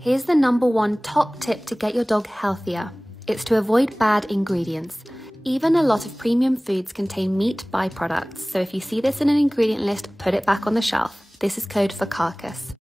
Here's the number one top tip to get your dog healthier. It's to avoid bad ingredients. Even a lot of premium foods contain meat byproducts, so if you see this in an ingredient list, put it back on the shelf. This is code for carcass.